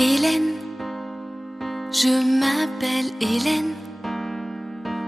Hélène, je m'appelle Hélène,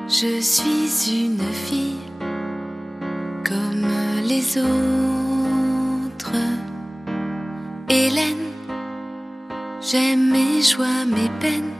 je suis une fille comme les autres. Hélène, j'aime mes joies, mes peines,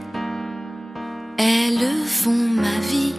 elles font ma vie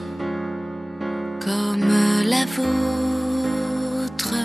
comme la vôtre.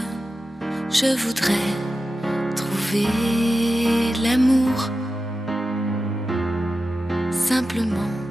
Je voudrais trouver l'amour simplement